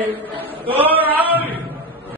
Alright.